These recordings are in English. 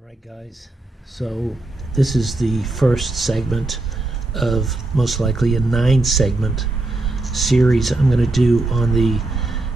All right, guys. So this is the first segment of most likely a nine segment series I'm going to do on the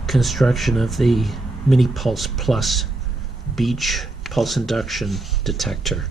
construction of the Mini Pulse Plus Beach Pulse Induction Detector.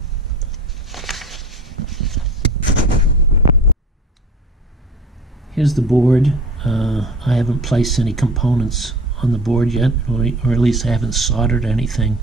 Here's the board. Uh, I haven't placed any components on the board yet, or, or at least I haven't soldered anything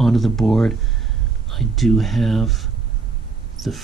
onto the board. I do have the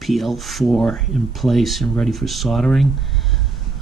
PL4 in place and ready for soldering.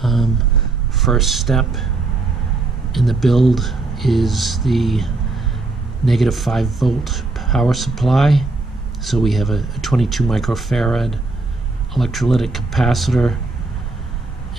Um, first step in the build is the negative 5 volt power supply. So we have a, a 22 microfarad electrolytic capacitor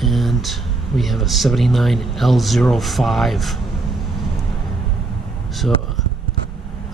and we have a 79L05. So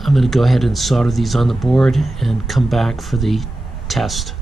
I'm going to go ahead and solder these on the board and come back for the test.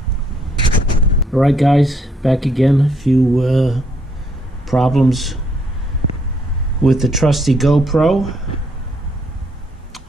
Alright guys, back again. A few uh, problems with the trusty GoPro.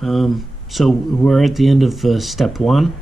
Um, so we're at the end of uh, step one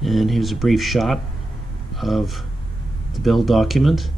and here's a brief shot of the build document.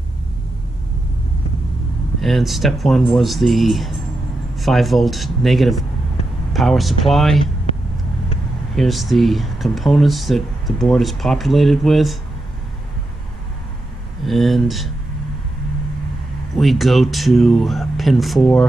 And step one was the 5 volt negative power supply. Here's the components that the board is populated with. And we go to pin 4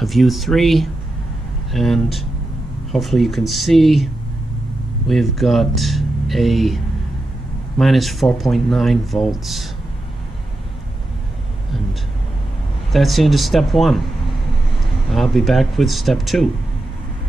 of U3 and hopefully you can see we've got a minus 4.9 volts and that's into step one. I'll be back with step two.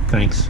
Thanks.